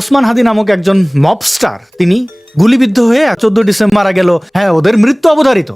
ওসমান হাদি নামক একজন মবস্টার তিনি গুলিবিদ্ধ হয়ে চোদ্দ ডিসেম্বর মারা গেল। হ্যাঁ ওদের মৃত্যু অবধারিত।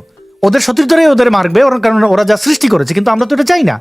ওদের সতীর্থরাই ওদের মারবে, ওর কারণ ওরা যা সৃষ্টি করেছে, কিন্তু আমরা তো এটা চাই না।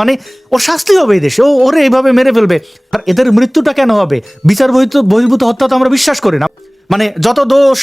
মানে ওর শাস্তি হবে এই দেশে, ও ওরে এইভাবে মেরে ফেলবে। আর এদের মৃত্যুটা কেন হবে? বিচার বহির্ভূত বহির্ভূত হত্যা তো আমরা বিশ্বাস করি না। মানে যত দোষ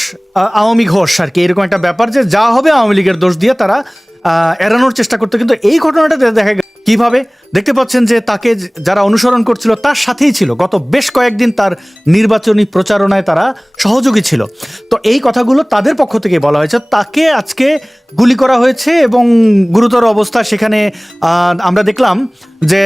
আওয়ামী ঘোষ আর কি, এরকম একটা ব্যাপার যে যা হবে আওয়ামী লীগের দোষ দিয়ে তারা এড়ানোর চেষ্টা করতো। কিন্তু এই ঘটনাটাতে দেখা গেল কীভাবে? দেখতে পাচ্ছেন যে তাকে যারা অনুসরণ করছিল তার সাথেই ছিল। গত বেশ কয়েকদিন তার নির্বাচনী প্রচারণায় তারা সহযোগী ছিল। তো এই কথাগুলো তাদের পক্ষ থেকে বলা হয়েছে। তাকে আজকে গুলি করা হয়েছে এবং গুরুতর অবস্থা সেখানে আমরা দেখলাম যে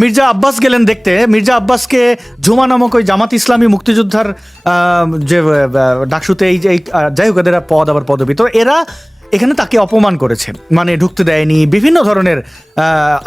মির্জা আব্বাস গেলেন দেখতে। মির্জা আব্বাসকে ঝুমা নামক ওই জামাত ইসলামী মুক্তিযোদ্ধার যে ডাকসুতে এই যে যাই হোক, এদের পদ আবার পদবি। তো এরা এখানে তাকে অপমান করেছে। মানে ঢুকতে দেয়নি, বিভিন্ন ধরনের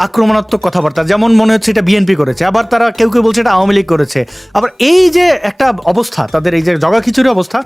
আক্রমণাত্মক কথাবার্তা, যেমন মনে হচ্ছে এটা বিএনপি করেছে, আবার তারা কেউ কেউ বলছে এটা আওয়ামী লীগ করেছে। আবার এই যে একটা অবস্থা, তাদের এই যে জগা খিচুড়ি অবস্থা,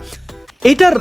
এইটার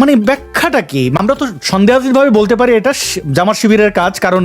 মানে ব্যাখ্যাটা কি? আমরা তো সন্দেহাতীতভাবে বলতে পারি এটা জামার শিবিরের কাজ, কারণ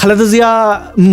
খালেদা জিয়া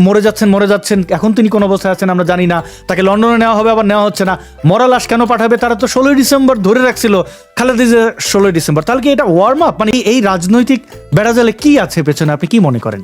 মরে যাচ্ছেন মরে যাচ্ছেন, এখন তিনি কোন অবস্থায় আছেন আমরা জানি না। তাকে লন্ডনে নেওয়া হবে, আবার নেওয়া হচ্ছে না। মরা লাশ কেন পাঠাবে? তারা তো ষোলোই ডিসেম্বর ধরে রাখছিল। খালেদা জিয়া ষোলোই ডিসেম্বর। তাহলে কি এটা ওয়ার্ম আপ মানে এই রাজনৈতিক বেড়াজালে কি আছে পেছনে? আপনি কি মনে করেন?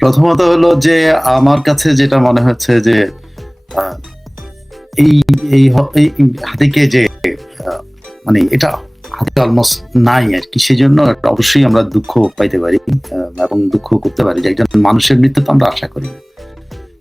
প্রথমত হলো যে, আমার কাছে যেটা মনে হচ্ছে যে এই এই হাতিকে যে মানে এটা হাতে অলমোস্ট নাই আর কি। সেই জন্য অবশ্যই আমরা দুঃখ পাইতে পারি এবং দুঃখ করতে পারি যে একজন মানুষের মৃত্যু তো আমরা আশা করি।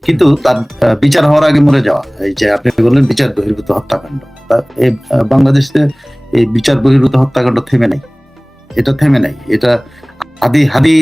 কিন্তু তার বিচার হওয়ার আগে মরে যাওয়া, এই যে আপনি বললেন বিচার বহির্ভূত হত্যাকাণ্ড। বাংলাদেশে এই বিচার বহির্ভূত হত্যাকাণ্ড থেমে নাই। এটা থেমে নাই। এটা হাদি হাদি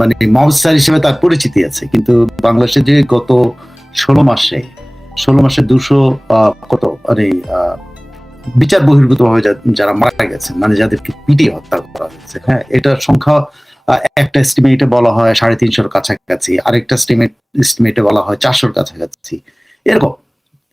মানে মহস্যার হিসেবে তার পরিচিতি আছে। কিন্তু বাংলাদেশে যে গত ষোলো মাসে ষোলো মাসে দুশো কত মানে বিচার বহির্ভূত ভাবে যারা মারা গেছে মানে যাদেরকে পিটিয়ে হত্যা করা হয়েছে হ্যাঁ এটা সংখ্যা একটা এস্টিমেটে বলা হয় সাড়ে তিনশোর কাছাকাছি, আরেকটা এস্টিমেট বলা হয় চারশোর কাছাকাছি। এরকম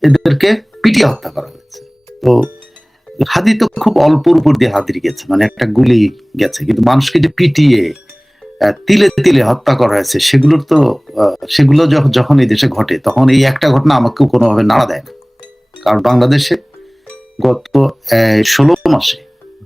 এদেরকে পিটিয়ে হত্যা করা হয়েছে। তো হাদি তো খুব অল্পর উপর দিয়ে হাতির গেছে মানে একটা গুলি গেছে, কিন্তু মানুষকে যে পিটিয়ে তিলে তিলে হত্যা করা হয়েছে, সেগুলোর তো সেগুলো যখন এই দেশে ঘটে, তখন এই একটা ঘটনা আমাকে কোনোভাবে নাড়া দেয় না। কারণ বাংলাদেশে গত ষোলো মাসে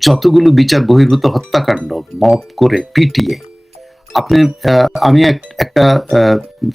যতগুলো বিচার বহির্ভূত হত্যাকাণ্ড মপ করে পিটিয়ে, আপনি আমি একটা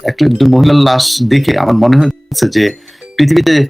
একটা মহিলার লাশ দেখে আমার মনে হচ্ছে যে পৃথিবীতে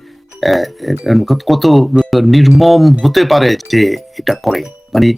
কত- নির্মম হতে পারে যে এটা করে মানে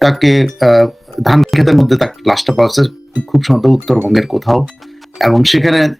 তাকে ধান খেতের মধ্যে তার লাশটা পাওয়া খুব সম্ভবত উত্তরবঙ্গের কোথাও। এবং সেখানে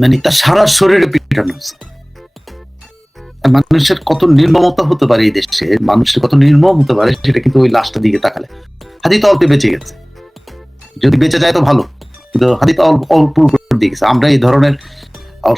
মানে তার সারা শরীরে পিটানো আর মানুষের কত নির্মমতা হতে পারে এই দেশে? মানুষের কত নির্মম হতে পারে সেটা কিন্তু ওই লাশটার দিকে তাকালে। হাতি তো অল্প বেঁচে গেছে। যদি বেঁচে যায় তো ভালো। কিন্তু হাতি তো অল্প অল্প দিয়ে আমরা এই ধরনের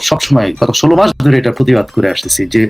সবসময় গত ষোলো মাস ধরে এটা প্রতিবাদ করে আসতেছি যে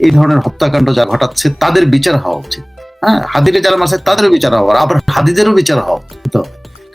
এই ধরনের হত্যাকাণ্ড যা ঘটাচ্ছে তাদের বিচার হওয়া উচিত। হ্যাঁ হাদিরে যারা মারছে তাদেরও বিচার হওয়া আবার হাদিদেরও বিচার হওয়া উচিত।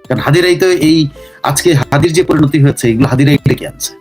কারণ হাদিরাই তো এই, আজকে হাদির যে পরিণতি হয়েছে, এগুলো হাদিরাই ডেকে আনছে।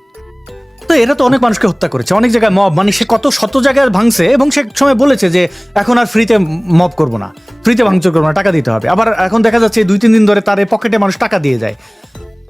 তো এরা তো অনেক মানুষকে হত্যা করেছে। অনেক জায়গায় মব মানে সে কত শত জায়গায় ভাঙছে এবং সে সময় বলেছে যে এখন আর ফ্রিতে মব করব না। ফ্রিতে ভাঙচুর করব না, টাকা দিতে হবে। আবার এখন দেখা যাচ্ছে দুই, তিন দিন ধরে তার পকেটে মানুষ টাকা দিয়ে যায়।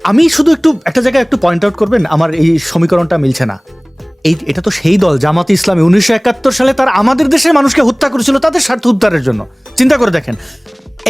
আমি শুধু একটু, একটা জায়গায় একটু পয়েন্ট আউট করবেন, আমার এই সমীকরণটা মিলছে না। এই, এটা তো সেই দল, জামাত ইসলামী। উনিশশো একাত্তর সালে তারা আমাদের দেশের মানুষকে হত্যা করেছিল, তাদের স্বার্থ উদ্ধারের জন্য। চিন্তা করে দেখেন।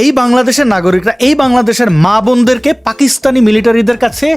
এই বাংলাদেশের নাগরিকরা, এই বাংলাদেশের মা বোনদেরকে পাকিস্তানি মিলিটারিদের কাছে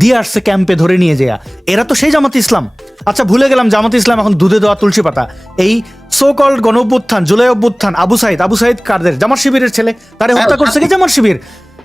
দিয়ে আসছে ক্যাম্পে ধরে নিয়ে যায় এরা তো সেই জামাত ইসলাম। আচ্ছা ভুলে গেলাম, জামাত ইসলাম এখন দুধে দেওয়া তুলসী পাতা। এই সো কল্ড গণ অভ্যুত্থান জুলাই অভ্যুত্থান, আবু সাইদ আবু সাইদ কারদের জামাত শিবিরের ছেলে। তারে হত্যা করছে কি জামাত শিবির?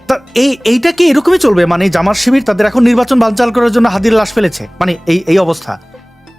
তা এই, এইটা কি এরকমই চলবে? মানে জামাত শিবির তাদের এখন নির্বাচন বানচাল করার জন্য হাদির লাশ ফেলেছে। মানে এই এই অবস্থা।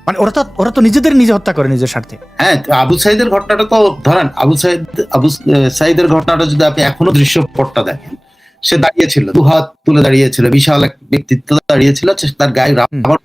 মানে ওরা তো ওরা তো নিজেদের নিজে হত্যা করে নিজের স্বার্থে। হ্যাঁ আবু সাইদের ঘটনাটা তো ধরেন আবু সাইদ আবু সাইদের ঘটনাটা যদি আপনি এখনও দৃশ্যপটটা দেখেন সে দাঁড়িয়েছিল দু হাত তুলে দাঁড়িয়েছিল বিশাল এক ব্যক্তিত্ব দাঁড়িয়েছিল তার গায়ে রাবার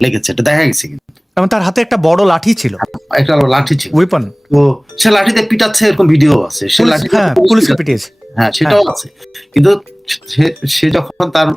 লেগেছে এটা দেখা গেছে কিন্তু। এবং তার হাতে একটা বড় লাঠি ছিল। একটা লাঠি ছিল। ওয়েপন তো সে লাঠিতে পিটাচ্ছে এরকম ভিডিও আছে। সে লাঠি হ্যাঁ পুলিশকে পিটিয়েছে। হ্যাঁ সেটাও আছে। কিন্তু সে- যখন তার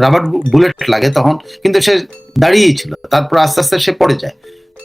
রাবার বুলেট লাগে তখন কিন্তু সে দাঁড়িয়েই ছিল। তারপর আস্তে আস্তে সে পড়ে যায়।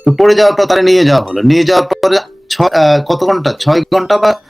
তো পড়ে যাওয়ার পর তারা নিয়ে যাওয়া হলো। নিয়ে যাওয়ার পরে ছয় কত ঘণ্টা? ছয় ঘণ্টা বা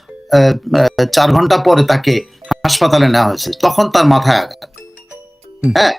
চার ঘণ্টা পরে তাকে হাসপাতালে নেওয়া হয়েছে। তখন তার মাথায় আঘাত। হ্যাঁ?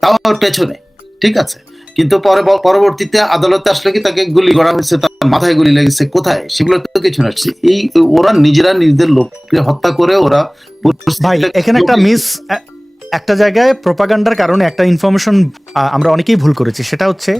তাও পেছনে। ঠিক আছে? কিন্তু পরে পরবর্তীতে আদালতে আসলে কি তাকে গুলি করা হয়েছে তার মাথায় গুলি লেগেছে কোথায়? সেগুলো তো কিছু না। এই ওরা নিজেরা নিজেদের লোককে হত্যা করে ওরা ভাই এখানে একটা মিস একটা জায়গায় প্রোপাগান্ডার কারণে একটা ইনফরমেশন আমরা অনেকেই ভুল করেছি। সেটা হচ্ছে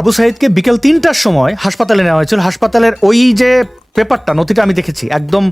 আবু সাইদকে বিকেল তিনটার সময় হাসপাতালে নেওয়া হয়েছিল। হাসপাতালের ওই যে পেপারটা নথিটা আমি দেখেছি একদম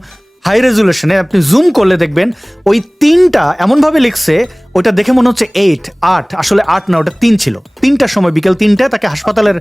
হাই রেজুলেশনে আপনি জুম করলে দেখবেন ওই তিনটা এমনভাবে লিখছে, ওইটা দেখে মনে হচ্ছে এইট আট, আসলে আট না, ওটা তিন ছিল। তিনটার সময় বিকেল তিনটায় তাকে হাসপাতালের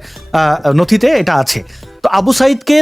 নথিতে এটা আছে। তো আবু সাইদকে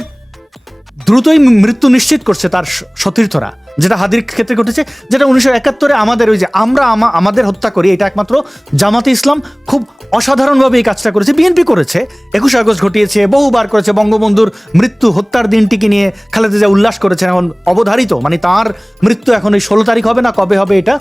দ্রুতই মৃত্যু নিশ্চিত করছে তার সতীর্থরা। যেটা হাদির ক্ষেত্রে ঘটেছে, যেটা উনিশশো একাত্তরে আমাদের ওই যে আমরা আমাদের হত্যা করি, এটা একমাত্র জামাতে ইসলাম খুব অসাধারণভাবে এই কাজটা করেছে। বিএনপি করেছে, একুশে আগস্ট ঘটিয়েছে, বহুবার করেছে, বঙ্গবন্ধুর মৃত্যু, হত্যার দিনটিকে নিয়ে খালেদা জিয়া উল্লাস করেছেন, এখন অবধারিত মানে তার মৃত্যু এখন এই ষোলো তারিখ হবে না, কবে হবে এটা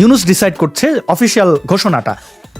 ইউনুস ডিসাইড করছে, অফিসিয়াল ঘোষণাটা।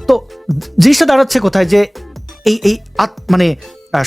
তো জিনিসটা দাঁড়াচ্ছে কোথায় যে এই এই মানে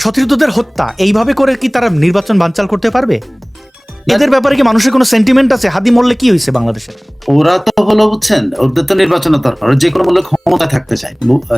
সতীর্থদের হত্যা, এইভাবে করে কি তারা নির্বাচন বানচাল করতে পারবে? এদের ব্যাপারে কি মানুষের কোনো সেন্টিমেন্ট আছে? হাদি মরলে কি হয়েছে বাংলাদেশে? ওরা তো হলো বুঝছেন ওদের তো নির্বাচনের দরকার। যে কোনো মূল্যে ক্ষমতায় থাকতে চায়।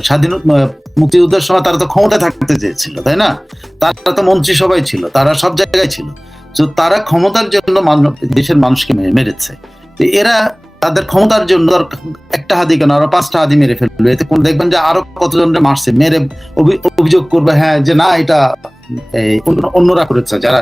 স্বাধীন মুক্তিযুদ্ধের সময় তারা তো ক্ষমতায় থাকতে চেয়েছিল তাই না? তারা তো মন্ত্রিসভায় ছিল তারা সব জায়গায় ছিল। তো তারা ক্ষমতার জন্য দেশের মানুষকে মেরেছে। এরা তাদের ক্ষমতার জন্য একটা হাদি কেন? আরও পাঁচটা হাদি মেরে ফেলল এতে কোন দেখবেন যে আরও কতজনকে মারছে মেরে অভিযোগ করবে হ্যাঁ যে না এটা অন্যরা করেছে যারা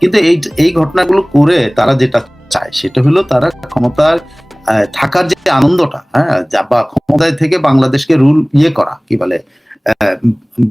কিন্তু এই এই ঘটনাগুলো করে তারা যেটা চায় সেটা হলো তারা ক্ষমতার থাকার যে আনন্দটা হ্যাঁ বা ক্ষমতায় থেকে বাংলাদেশকে রুল ইয়ে করা, কি বলে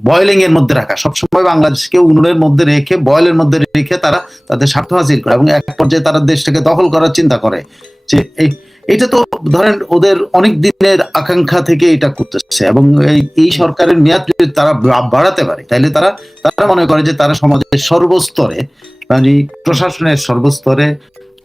বয়লিং এর মধ্যে রাখা। সবসময় বাংলাদেশকে উনুনের মধ্যে রেখে বয়লের মধ্যে রেখে তারা তাদের স্বার্থ হাসিল করে এবং এক পর্যায়ে তারা দেশটাকে দখল করার চিন্তা করে। যে এই, এটা তো ধরেন ওদের অনেক দিনের আকাঙ্ক্ষা থেকে এটা করতেছে এবং এই এই সরকারের মেয়াদ যদি তারা বাড়াতে পারে, তাইলে তারা তারা মনে করে যে তারা সমাজের সর্বস্তরে মানে প্রশাসনের সর্বস্তরে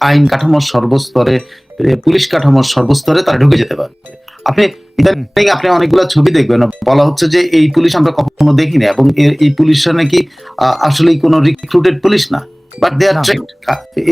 আইন কাঠামোর সর্বস্তরে পুলিশ কাঠামোর সর্বস্তরে তারা ঢুকে যেতে পারবে। আপনি ইদানিং আপনি অনেকগুলো ছবি দেখবেন বলা হচ্ছে যে এই পুলিশ আমরা কখনো দেখিনি এবং এই পুলিশরা নাকি আসলে কোনো রিক্রুটেড পুলিশ না। বাট দে আর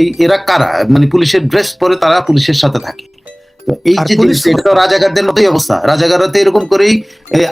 এই এরা কারা? মানে পুলিশের ড্রেস পরে তারা পুলিশের সাথে থাকে। এই যে এটা তো রাজাকারদের মতোই অবস্থা। রাজাকাররা তো এরকম করেই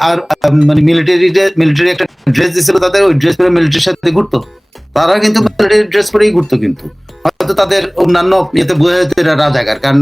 আর মানে মিলিটারি মিলিটারি একটা ড্রেস দিছিল তাদের ওই ড্রেস পরে মিলিটারির সাথে ঘুরতো। তারা কিন্তু ড্রেস পরেই ঘুরতো কিন্তু। হয়তো তাদের অন্যান্য ইয়েতে বোঝা যেত এরা রাজাকার কারণ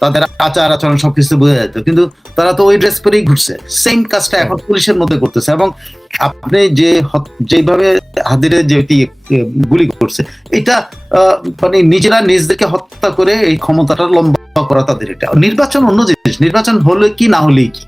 তাদের আচার আচরণ সবকিছু বোঝা যেত। কিন্তু তারা তো ওই ড্রেস পরেই ঘুরছে। সেম কাজটা এখন পুলিশের মধ্যে করতেছে এবং আপনি যে যেভাবে হাদিরে যে গুলি করছে এটা আহ, মানে নিজেরা নিজেদেরকে হত্যা করে এই ক্ষমতাটা লম্বা করা তাদের এটা। নির্বাচন অন্য জিনিস। নির্বাচন হলে কি না হলেই কি?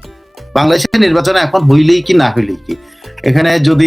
বাংলাদেশের নির্বাচন এখন হইলেই কি না হইলেই কি? এখানে যদি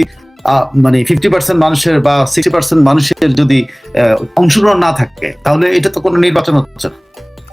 মানে ফিফটি পার্সেন্ট মানুষের বা সিক্সটি পার্সেন্ট মানুষের যদি অংশগ্রহণ না থাকে, তাহলে এটা তো কোনো নির্বাচন হচ্ছে না।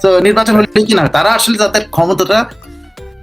তো নির্বাচন হলে কি না তারা আসলে তাদের ক্ষমতাটা,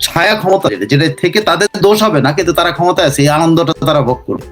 ছায়া ক্ষমতা যেটা থেকে তাদের দোষ হবে না, কিন্তু তারা ক্ষমতায় আছে, এই আনন্দটা তারা ভোগ করবে।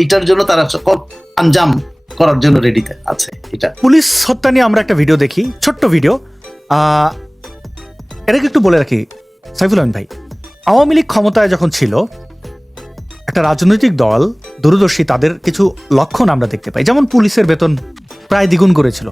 এইটার জন্য তারা সকল আঞ্জাম করার জন্য রেডিতে আছে এটা। পুলিশ হত্যা নিয়ে আমরা একটা ভিডিও দেখি, ছোট্ট ভিডিও এটাকে একটু বলে রাখি, সাইফুল ভাই। আওয়ামী লীগ ক্ষমতায় যখন ছিল একটা রাজনৈতিক দল দূরদর্শী তাদের কিছু লক্ষণ আমরা দেখতে পাই। যেমন পুলিশের বেতন প্রায় দ্বিগুণ করেছিল।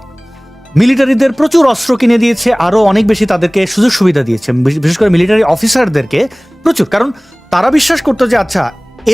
মিলিটারিদের প্রচুর অস্ত্র কিনে দিয়েছে, আরও অনেক বেশি তাদেরকে সুযোগ সুবিধা দিয়েছে। বিশেষ করে মিলিটারি অফিসারদেরকে প্রচুর। কারণ তারা বিশ্বাস করতো যে আচ্ছা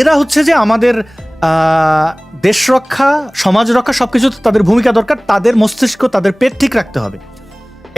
এরা হচ্ছে যে আমাদের দেশ রক্ষা, সমাজ রক্ষা সবকিছু তাদের ভূমিকা দরকার, তাদের মস্তিষ্ক, তাদের পেট ঠিক রাখতে হবে।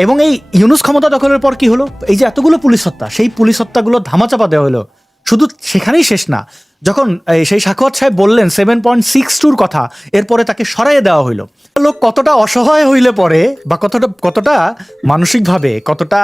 এবং এই ইউনুস ক্ষমতা দখলের পর কি হলো? এই যে এতগুলো পুলিশ হত্যা, সেই পুলিশ হত্যাগুলো ধামাচাপা দেওয়া হলো। শুধু সেখানেই শেষ না যখন সেই সাক্ষাৎ সাহেব বললেন সেভেন পয়েন্ট সিক্স টুর কথা এরপরে তাকে সরাইয়ে দেওয়া হইল। লোক কতটা অসহায় হইলে পরে বা কতটা কতটা মানসিকভাবে কতটা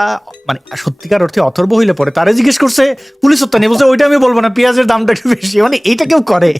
মানে সত্যিকার অর্থে অথর্ব হইলে পরে তারা জিজ্ঞেস করছে পুলিশ হত্যা নিয়ে বলছে ওইটা আমি বলব না পেঁয়াজের দামটা একটু বেশি। মানে এইটা কেউ করে?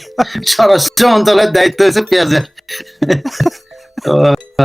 স্বরাষ্ট্র মন্ত্রণালয়ের দায়িত্ব হয়েছে পেঁয়াজের।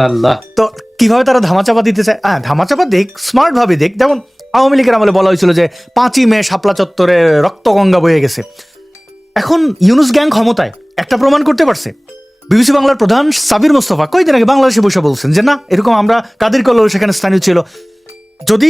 আল্লাহ। তো কীভাবে তারা ধামাচাপা দিতে চায়? হ্যাঁ ধামাচাপা দেখ স্মার্ট ভাবে দেখ। যেমন আওয়ামী লীগের আমলে বলা হয়েছিল যে পাঁচই মে শাপলা চত্বরে রক্তগঙ্গা বয়ে গেছে। এখন ইউনুস গ্যাং ক্ষমতায়, একটা প্রমাণ করতে পারছে। বিবিসি বাংলার প্রধান সাবির মোস্তফা কয়দিন আগে বাংলাদেশে বসে বলছেন যে, না, এরকম আমরা কাদের কল সেখানে স্থানীয় ছিল? যদি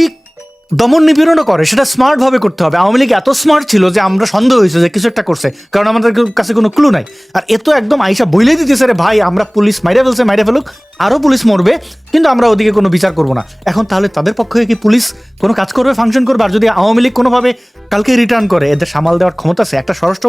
দমন নিপীড়নও করে, সেটা স্মার্ট ভাবে করতে হবে। আওয়ামী লীগ এত স্মার্ট ছিল যে আমরা সন্দেহ হয়েছে যে কিছু একটা করছে, কারণ আমাদের কাছে কোনো ক্লু নাই। আর এ তো একদম আইসা বইলেই দিতেছে রে ভাই, আমরা পুলিশ মাইরে ফেলছে, মাইরে ফেলুক আরও পুলিশ মরবে, কিন্তু আমরা ওদিকে কোনো বিচার করব না। এখন তাহলে তাদের পক্ষে কি পুলিশ কোনো কাজ করবে ফাংশন করবে? আর যদি আওয়ামী লীগ কোনোভাবে কালকে রিটার্ন করে, এদের সামাল দেওয়ার ক্ষমতা আছে? একটা স্বরাষ্ট্র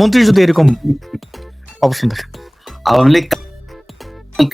মন্ত্রী যদি এরকম অবস্থান থাকে। আওয়ামী লীগ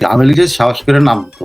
আওয়ামী লীগ যদি সাহস করে নামতো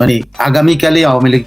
মানে আগামীকালই আওয়ামী লীগ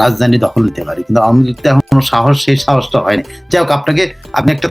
রাজধানী দখল নিতে পারে। কিন্তু আওয়ামী লীগ তো এখনও সাহস সেই সাহসটা হয়নি যাই হোক আপনাকে আপনি একটা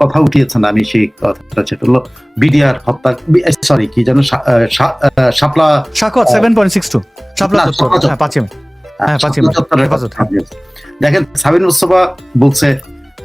কথা উঠিয়েছেন আমি সেই কথাটা সেটা হলো বিডিআর হত্যা সরি কি যেন শাপলা শাকত সেভেন পয়েন্ট সিক্স টু শাপলা। দেখেন সাবিন মুস্তফা বলছে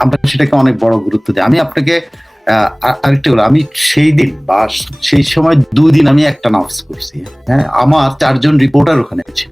আমরা সেটাকে অনেক বড় গুরুত্ব দিই। আমি আপনাকে বলি আমি সেই দিন বা সেই সময় আমি একটা করছি হ্যাঁ? আমার চারজন রিপোর্টার ওখানে ছিল।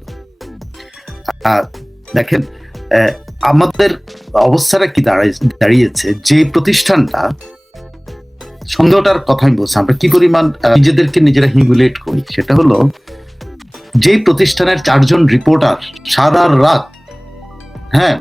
দেখেন আমাদের অবস্থাটা কি দাঁড়াই, দাঁড়িয়েছে? যে প্রতিষ্ঠানটা, সন্দেহটার কথা আমি বলছি, আমরা কি পরিমাণ নিজেদেরকে নিজেরা হিগুলেট করি, সেটা হলো যে প্রতিষ্ঠানের চারজন রিপোর্টার সারা রাত হ্যাঁ?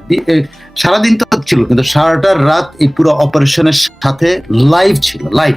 সারাদিন তো ছিল, কিন্তু সারাটা রাত এই পুরো অপারেশনের সাথে লাইভ ছিল লাইভ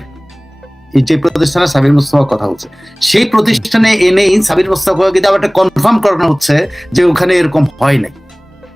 এই যে প্রতিষ্ঠানে সাবির মুস্তফা কথা হচ্ছে। সেই প্রতিষ্ঠানে এনেই সাবির মুস্তফাকে কিন্তু আবার কনফার্ম করানো হচ্ছে যে ওখানে এরকম হয় নাই।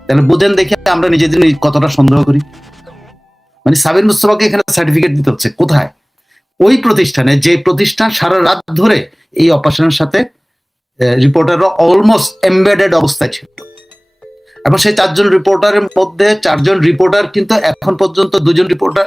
তাহলে বুঝেন দেখে আমরা নিজেদের কতটা সন্দেহ করি। মানে সাবির মুস্তফাকে এখানে সার্টিফিকেট দিতে হচ্ছে, কোথায়? ওই প্রতিষ্ঠানে যে প্রতিষ্ঠান সারা রাত ধরে এই অপারেশনের সাথে রিপোর্টাররা অলমোস্ট এমবেডেড অবস্থায় ছিল। এবং সেই চারজন রিপোর্টারের মধ্যে চারজন রিপোর্টার কিন্তু এখন পর্যন্ত দুজন রিপোর্টার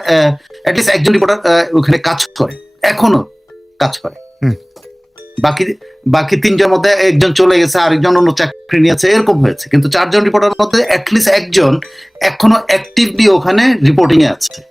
অ্যাটলিস্ট একজন রিপোর্টার ওখানে কাজ করে। এখনও কাজ করে। বাকি বাকি তিনজনের মধ্যে একজন চলে গেছে আরেকজন অন্য চাকরি নিয়েছে এরকম হয়েছে। কিন্তু চারজন রিপোর্টারের মধ্যে অ্যাটলিস্ট একজন এখনও অ্যাক্টিভলি ওখানে রিপোর্টিং এ আছে।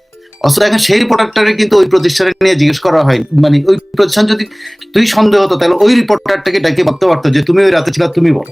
অথচ এখন সেই রিপোর্টারটারে কিন্তু ওই প্রতিষ্ঠানে নিয়ে জিজ্ঞেস করা হয়। মানে ওই প্রতিষ্ঠান যদি তুই সন্দেহ হতো তাহলে ওই রিপোর্টারটাকে ডাকে ভাবতে পারতো যে তুমি ওই রাতে ছিল তুমি বলো।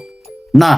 না।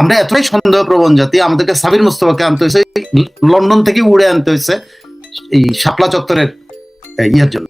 আমরা এতটাই সন্দেহ প্রবণ জাতি আমাদেরকে সাবির মুস্তফাকে আনতে হয়েছে লন্ডন থেকে উড়ে আনতে হয়েছে এই শাপলা চত্বরের ইয়ের জন্য।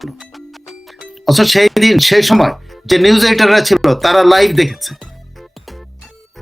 অথচ সেই দিন সেই সময় যে নিউজ এডিটাররা ছিল তারা লাইভ দেখেছে।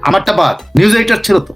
আমারটা বাদ নিউজ এডিটর ছিল তো।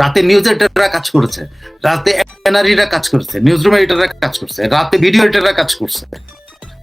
রাতে নিউজ এডিটররা কাজ করেছে রাতে এনআরইরা কাজ করেছে নিউজ রুম এডিটররা কাজ করছে রাতে ভিডিও এডিটররা কাজ করছে।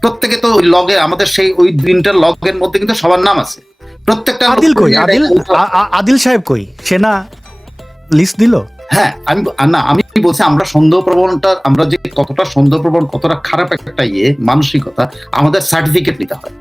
প্রত্যেকে তো ওই লগে আমাদের সেই ওই দিনটার লগের মধ্যে কিন্তু সবার নাম আছে। প্রত্যেকটা আদিল কই? আদিল আদিল সাহেব কই? সেনা লিস্ট দিল? হ্যাঁ আমি না আমি বলছি আমরা সন্দেহ প্রবণতা আমরা যে কতটা সন্দেহ প্রবণ কতটা খারাপ একটা ইয়ে মানসিকতা আমাদের সার্টিফিকেট নিতে হয়।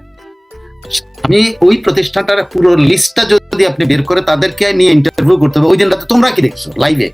আমি ওই প্রতিষ্ঠানটার পুরো লিস্টটা যদি আপনি বের করে তাদেরকে নিয়ে ইন্টারভিউ করতে হবে ওই দিন রাতে তোমরা কি দেখছ লাইভে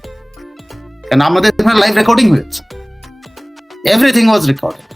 কারণ আমাদের লাইভ রেকর্ডিং হয়েছে। এভরিথিং ওয়াজ রেকর্ডেড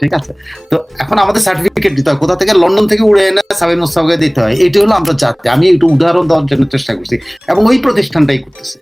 ঠিক আছে? তো এখন আমাদের সার্টিফিকেট দিতে হয়। কোথা থেকে? লন্ডন থেকে উড়ে এনে সাবিন মুস্তাফাকে দিতে হয়। এটি হলো আমরা জাতি। আমি একটু উদাহরণ দেওয়ার জন্য চেষ্টা করছি। এবং ওই প্রতিষ্ঠানটাই করতেছে।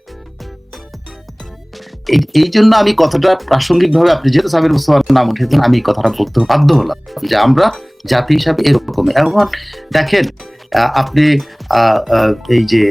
এই- জন্য আমি কথাটা প্রাসঙ্গিক ভাবে আপনি যেহেতু সাবির মুস্তফার নাম উঠেছেন আমি কথাটা বলতে বাধ্য হলাম যে আমরা জাতি হিসাবে এরকম এখন দেখেন আপনি এই যে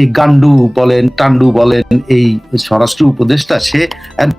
এই গান্ডু বলেন টান্ডু বলেন এই স্বরাষ্ট্র উপদেষ্টা সে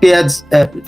পেঁয়াজ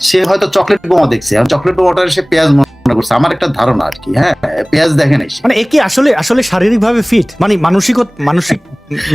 সে হয়তো চকলেট বোমা দেখছে। চকলেট বোমাটা সে পেঁয়াজ মনে করছে। আমার একটা ধারণা আর কি হ্যাঁ পেঁয়াজ দেখে নাই মানে এ আসলে আসলে শারীরিক ভাবে ফিট মানে মানসিক মানসিক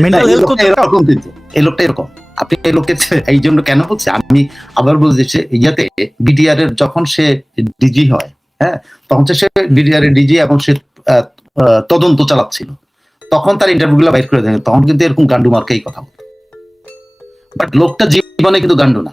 মেন্টাল হেলথ এরকম কিন্তু এই লোকটা এরকম। আপনি এই লোককে এই জন্য কেন বলছি? আমি আবার বলছি ইয়াতে বিডিআর এর যখন সে ডিজি হয় হ্যাঁ তখন সে বিডিআর এর ডিজি এবং সে তদন্ত চালাচ্ছিল। তখন তার ইন্টারভিউ গুলো বাইর করে দেয়। তখন কিন্তু এরকম গান্ডু মার্কাই কথা বলতো বাট লোকটা জীবনে কিন্তু গান্ডু না।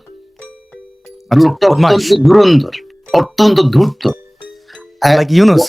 লোকটা অত্যন্ত ধুরন্ধর অত্যন্ত ধূর্ত। ইউনুস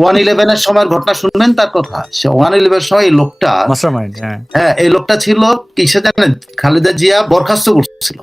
ওয়ান ইলেভেনের সময়ের ঘটনা শুনবেন তার কথা। সে ওয়ান ইলেভেন সময় এই লোকটা হ্যাঁ। হ্যাঁ এই লোকটা ছিল কিসে জানেন? খালেদা জিয়া বরখাস্ত করছিল।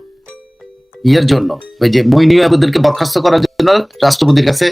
ইয়ের জন্য। ওই যে মইনি বাবুদেরকে বরখাস্ত করার জন্য রাষ্ট্রপতির কাছে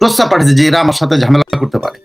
প্রস্তাব পাঠিয়েছে যে এরা আমার সাথে ঝামেলা করতে পারে।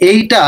এইটা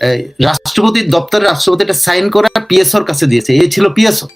এই, রাষ্ট্রপতির দপ্তরে রাষ্ট্রপতি এটা সাইন করে পিএসওর কাছে দিয়েছে। এই ছিল পিএসও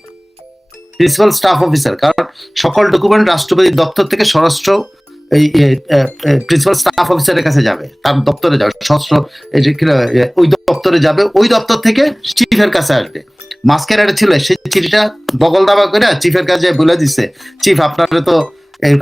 প্রিন্সিপাল স্টাফ অফিসার কারণ সকল ডকুমেন্ট রাষ্ট্রপতির দপ্তর থেকে স্বরাষ্ট্র এই প্রিন্সিপাল স্টাফ অফিসারের কাছে যাবে তার দপ্তরে যাবে এ, ওই দপ্তরে যাবে ওই দপ্তর থেকে চিফের কাছে আসবে। মাস্কের একটা ছিল সেই চিঠিটা বগল দাবা করে চিফের কাছে বলে দিছে চিফ আপনারা তো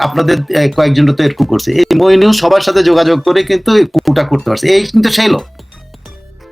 আপনাদের কয়েকজন তো এরকম করছে। এই মইনিউ সবার সাথে যোগাযোগ করে কিন্তু কুকুটা করতে পারছে। এই কিন্তু সেই লোক।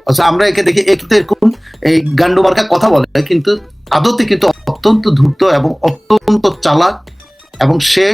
আচ্ছা আমরা একে দেখি একে তো এরকম এই গান্ডু মার্কা কথা বলে কিন্তু আদতে কিন্তু অত্যন্ত ধূর্ত এবং অত্যন্ত চালাক এবং সে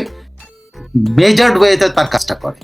মেজার্ড ওয়েতে তার কাজটা করে।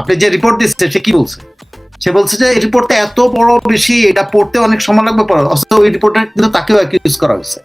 আপনি যে রিপোর্ট দিচ্ছে, সে কি বলছে? সে বলছে যে, এই রিপোর্টটা এত বড় বেশি, এটা পড়তে অনেক সময় লাগবে পরে অথচ ওই রিপোর্টে কিন্তু তাকেও অ্যাকিউজ করা হয়েছে।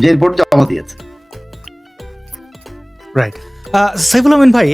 যে রিপোর্ট জমা দিয়েছে। রাইট সাইফুল আমিন ভাই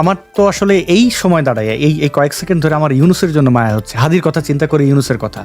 আমার তো আসলে এই সময় দাঁড়ায়, এই এই কয়েক সেকেন্ড ধরে আমার ইউনুসের জন্য মায়া হচ্ছে, হাদির কথা, চিন্তা করে ইউনুসের কথা।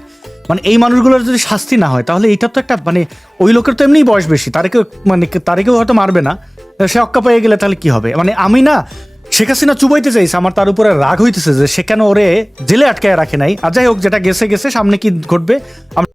মানে এই মানুষগুলোর যদি শাস্তি না হয়, তাহলে এটা তো একটা মানে ওই লোকের তো এমনিই বয়স বেশি তারেকেও মানে তারেকেও হয়তো মারবে না, সে অক্কা পেয়ে গেলে তাহলে কি হবে? মানে আমি না, শেখ হাসিনা চুবাইতে চাইছে, আমার তার উপরে রাগ হইতেছে যে সে কেন ওরে জেলে আটকায় রাখে নাই। আর যাই হোক, যেটা গেছে গেছে, সামনে কি ঘটবে